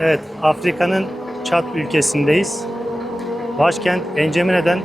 Evet, Afrika'nın Çat ülkesindeyiz. Başkent Encemine'den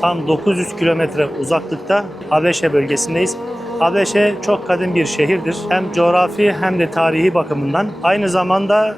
tam 900 kilometre uzaklıkta Habeşe bölgesindeyiz. Habeşe çok kadim bir şehirdir. Hem coğrafi hem de tarihi bakımından. Aynı zamanda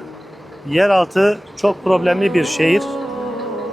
yeraltı çok problemli bir şehir.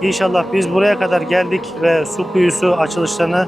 İnşallah biz buraya kadar geldik ve su kuyusu açılışlarını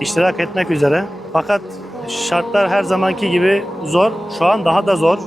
iştirak etmek üzere. Fakat şartlar her zamanki gibi zor. Şu an daha da zor.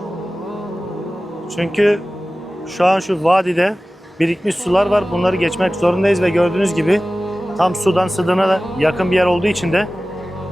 Çünkü şu an şu vadide birikmiş sular var. Bunları geçmek zorundayız ve gördüğünüz gibi tam sudan Sıdın'a da yakın bir yer olduğu için de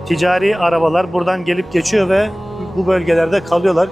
ticari arabalar buradan gelip geçiyor ve bu bölgelerde kalıyorlar.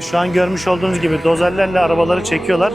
Şu an görmüş olduğunuz gibi dozerlerle arabaları çekiyorlar.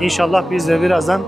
İnşallah biz de birazdan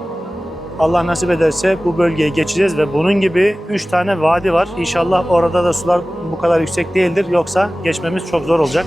Allah nasip ederse bu bölgeye geçeceğiz ve bunun gibi 3 tane vadi var. İnşallah orada da sular bu kadar yüksek değildir. Yoksa geçmemiz çok zor olacak.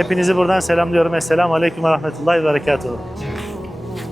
Hepinizi buradan selamlıyorum. Esselamu Aleyküm ve Rahmetullahi ve Berekatuhu.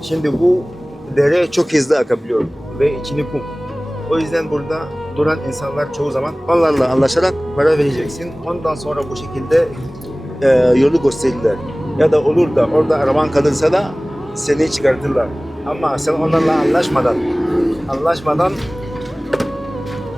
Şimdi bu dere çok hızlı akabiliyor ve içini kum. O yüzden burada duran insanlar çoğu zaman onlarla anlaşarak para vereceksin. Ondan sonra bu şekilde e, yolu gösterirler. Ya da olur da orada araban kalırsa da seni çıkartırlar. Ama sen onlarla anlaşmadan anlaşmadan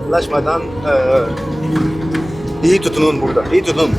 anlaşmadan e, iyi tutunun burada. İyi tutun.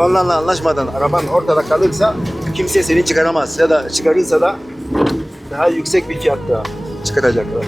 Onlarla anlaşmadan araban ortada kalırsa kimse seni çıkaramaz ya da çıkarırsa da daha yüksek bir fiyatta çıkaracaklar.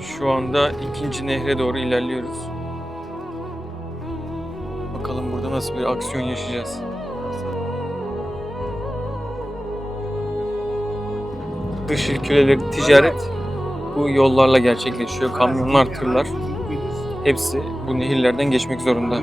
Şu anda ikinci nehre doğru ilerliyoruz. Bakalım burada nasıl bir aksiyon yaşayacağız. Dış ülkeleri ticaret bu yollarla gerçekleşiyor. Kamyonlar, tırlar hepsi bu nehirlerden geçmek zorunda.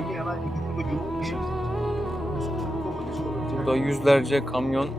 Burada yüzlerce kamyon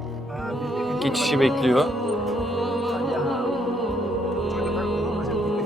geçişi bekliyor.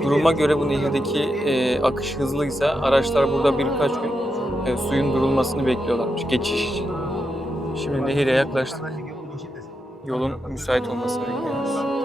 Duruma göre bu nehirdeki e, akış hızlıysa araçlar burada birkaç gün e, suyun durulmasını bekliyorlarmış geçiş için. Şimdi nehire yaklaştık. Yolun müsait olmasını bekliyoruz.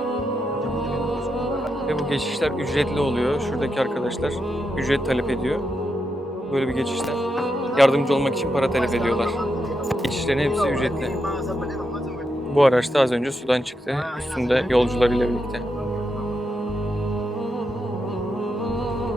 Ve bu geçişler ücretli oluyor. Şuradaki arkadaşlar ücret talep ediyor. Böyle bir geçişten yardımcı olmak için para talep ediyorlar. Geçişlerin hepsi ücretli. Bu araç da az önce sudan çıktı. Üstünde yolcularıyla birlikte.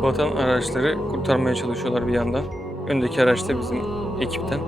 Vatan araçları kurtarmaya çalışıyorlar bir yandan. Öndeki araç da bizim ekipten.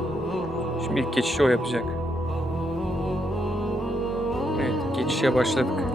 Şimdi ilk geçişi o yapacak. Evet, geçişe başladık.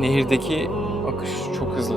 Nehirdeki akış çok hızlı.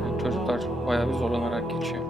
Yani çocuklar bayağı bir zorlanarak geçiyor.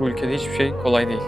Bu ülkede hiçbir şey kolay değil.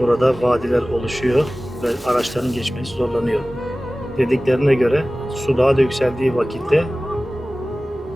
Burada vadiler oluşuyor ve araçların geçmesi zorlanıyor. Dediklerine göre su daha da yükseldiği vakitte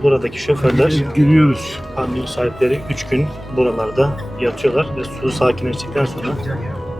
buradaki şoförler, Giriyoruz. kamyon sahipleri 3 gün buralarda yatıyorlar ve su sakinleştikten sonra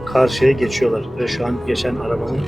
karşıya geçiyorlar. Ve şu an geçen arabanın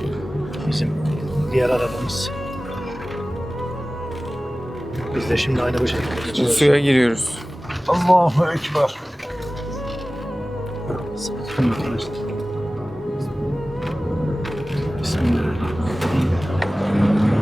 bizim diğer arabamız. Biz de şimdi aynı bu şekilde geçiyoruz. suya giriyoruz. Allahu Ekber. Bismillahirrahmanirrahim.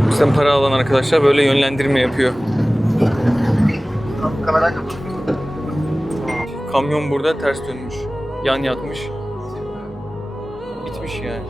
Bizden para alan arkadaşlar böyle yönlendirme yapıyor. Kamera kapat. Kamyon burada ters dönmüş. Yan yatmış. Bitmiş yani.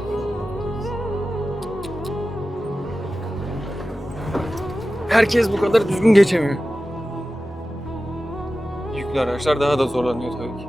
Herkes bu kadar düzgün geçemiyor. Yüklü araçlar daha da zorlanıyor tabii ki.